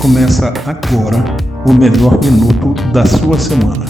Começa agora o melhor minuto da sua semana.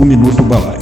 O Minuto Balaio.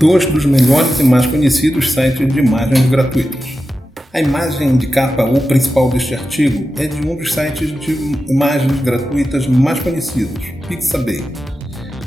Dois dos melhores e mais conhecidos sites de imagens gratuitas. A imagem de capa ou principal deste artigo é de um dos sites de imagens gratuitas mais conhecidos, Pixabay.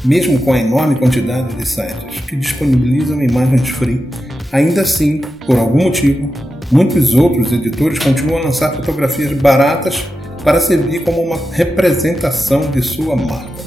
Mesmo com a enorme quantidade de sites que disponibilizam imagens free, ainda assim, por algum motivo, Muitos outros editores continuam a lançar fotografias baratas para servir como uma representação de sua marca.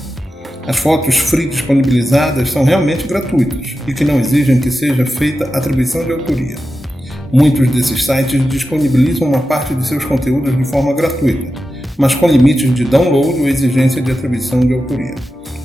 As fotos free disponibilizadas são realmente gratuitas e que não exigem que seja feita atribuição de autoria. Muitos desses sites disponibilizam uma parte de seus conteúdos de forma gratuita, mas com limites de download ou exigência de atribuição de autoria.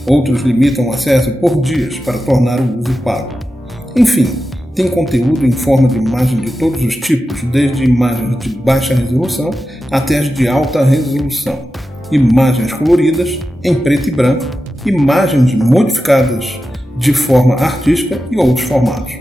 Outros limitam o acesso por dias para tornar o uso pago. Enfim, tem conteúdo em forma de imagem de todos os tipos, desde imagens de baixa resolução até as de alta resolução, imagens coloridas em preto e branco, imagens modificadas de forma artística e outros formatos.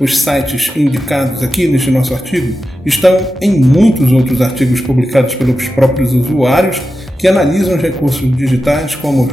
Os sites indicados aqui neste nosso artigo estão em muitos outros artigos publicados pelos próprios usuários que analisam os recursos digitais como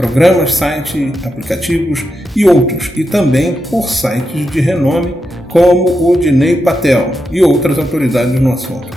programas, sites, aplicativos e outros, e também por sites de renome como o Dinei Patel e outras autoridades no assunto.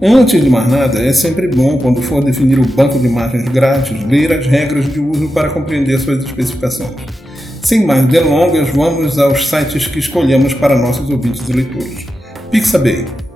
Antes de mais nada, é sempre bom, quando for definir o banco de imagens grátis, ler as regras de uso para compreender suas especificações. Sem mais delongas, vamos aos sites que escolhemos para nossos ouvintes e leitores. Pixabay.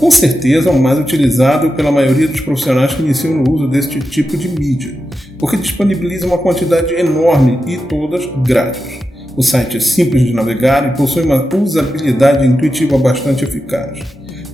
Com certeza o mais utilizado pela maioria dos profissionais que iniciam no uso deste tipo de mídia porque disponibiliza uma quantidade enorme e todas grátis. O site é simples de navegar e possui uma usabilidade intuitiva bastante eficaz.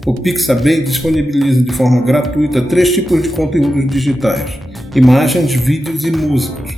O Pixabay disponibiliza de forma gratuita três tipos de conteúdos digitais: imagens, vídeos e músicas.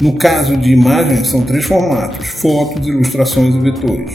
No caso de imagens, são três formatos: fotos, ilustrações e vetores.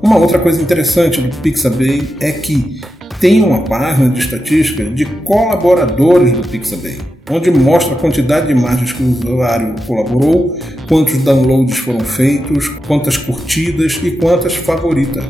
Uma outra coisa interessante do Pixabay é que tem uma página de estatística de colaboradores do Pixabay, onde mostra a quantidade de imagens que o usuário colaborou, quantos downloads foram feitos, quantas curtidas e quantas favoritas.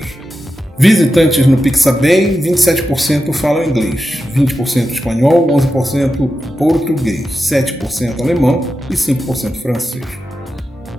Visitantes no Pixabay, 27% falam inglês, 20% espanhol, 11% português, 7% alemão e 5% francês.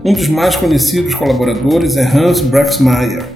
Um dos mais conhecidos colaboradores é Hans Braxmeier,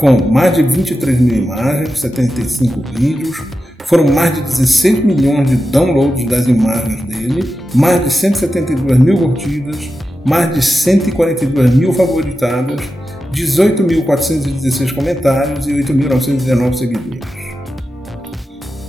com mais de 23 mil imagens, 75 vídeos, foram mais de 16 milhões de downloads das imagens dele, mais de 172 mil curtidas, mais de 142 mil favoritadas, 18.416 comentários e 8.919 seguidores.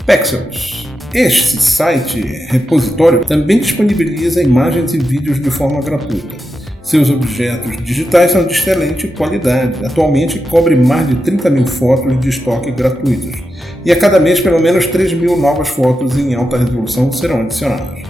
Pexels. Este site repositório também disponibiliza imagens e vídeos de forma gratuita. Seus objetos digitais são de excelente qualidade. Atualmente cobre mais de 30 mil fotos de estoque gratuitos. E a cada mês, pelo menos 3 mil novas fotos em alta resolução serão adicionadas.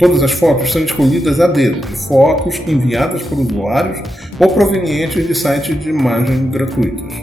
Todas as fotos são escolhidas a dedo, de fotos enviadas por usuários ou provenientes de sites de imagem gratuitos.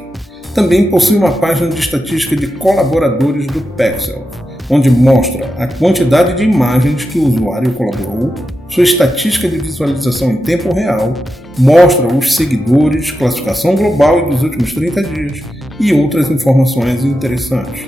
Também possui uma página de estatística de colaboradores do Pexel, onde mostra a quantidade de imagens que o usuário colaborou, sua estatística de visualização em tempo real, mostra os seguidores, classificação global dos últimos 30 dias e outras informações interessantes.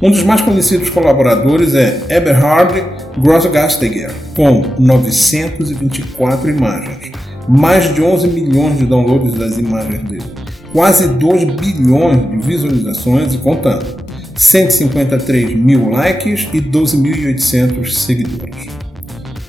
Um dos mais conhecidos colaboradores é Eberhard Grossgastiger, com 924 imagens, mais de 11 milhões de downloads das imagens dele, quase 2 bilhões de visualizações e contando. 153 mil likes e 12.800 seguidores.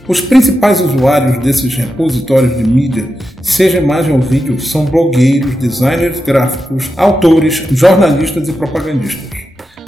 Os principais usuários desses repositórios de mídia, seja imagem ou vídeo, são blogueiros, designers gráficos, autores, jornalistas e propagandistas.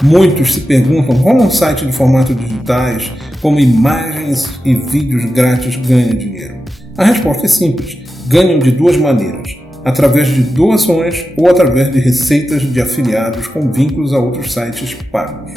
Muitos se perguntam como um site de formato digitais, como imagens e vídeos grátis, ganha dinheiro. A resposta é simples: ganham de duas maneiras através de doações ou através de receitas de afiliados com vínculos a outros sites pagos.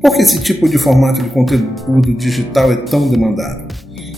Por que esse tipo de formato de conteúdo digital é tão demandado?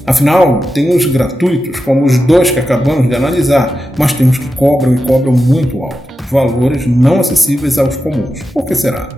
Afinal, tem os gratuitos, como os dois que acabamos de analisar, mas tem os que cobram e cobram muito alto, valores não acessíveis aos comuns. Por que será?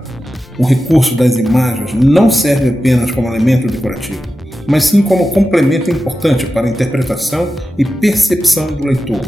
O recurso das imagens não serve apenas como elemento decorativo, mas sim como complemento importante para a interpretação e percepção do leitor,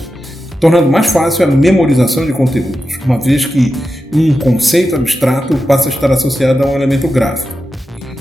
tornando mais fácil a memorização de conteúdos, uma vez que um conceito abstrato passa a estar associado a um elemento gráfico.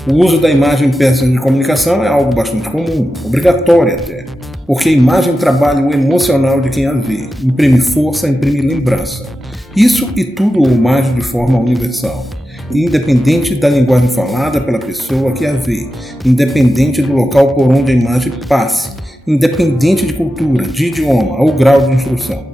O uso da imagem em peças de comunicação é algo bastante comum, obrigatório até, porque a imagem trabalha o emocional de quem a vê, imprime força, imprime lembrança. Isso e tudo ou mais de forma universal independente da linguagem falada pela pessoa que a vê, independente do local por onde a imagem passe, independente de cultura, de idioma ou grau de instrução.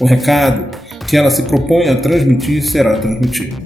O recado que ela se propõe a transmitir será transmitido.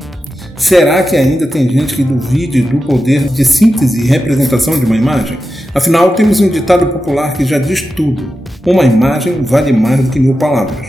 Será que ainda tem gente que duvide do poder de síntese e representação de uma imagem? Afinal, temos um ditado popular que já diz tudo: uma imagem vale mais do que mil palavras.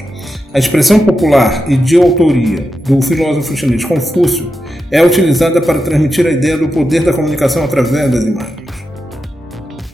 A expressão popular e de autoria do filósofo chinês Confúcio é utilizada para transmitir a ideia do poder da comunicação através das imagens.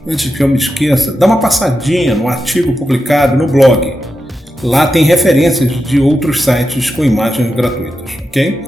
Antes que eu me esqueça, dá uma passadinha no artigo publicado no blog. Lá tem referências de outros sites com imagens gratuitas, ok?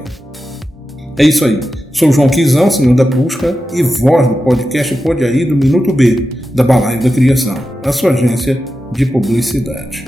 É isso aí. Sou João Quizão, senhor da busca e voz do podcast Pode Aí do Minuto B, da Balaio da Criação, a sua agência de publicidade.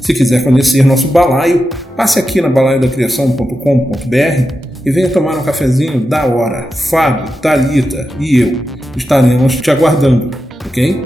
Se quiser conhecer nosso balaio, passe aqui na balaiodacriação.com.br e venha tomar um cafezinho da hora. Fábio, Talita e eu estaremos te aguardando ok?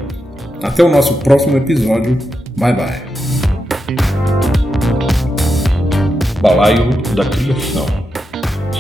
Até o nosso próximo episódio. Bye bye. Balaio da Criação.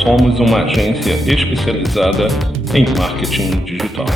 Somos uma agência especializada em marketing digital.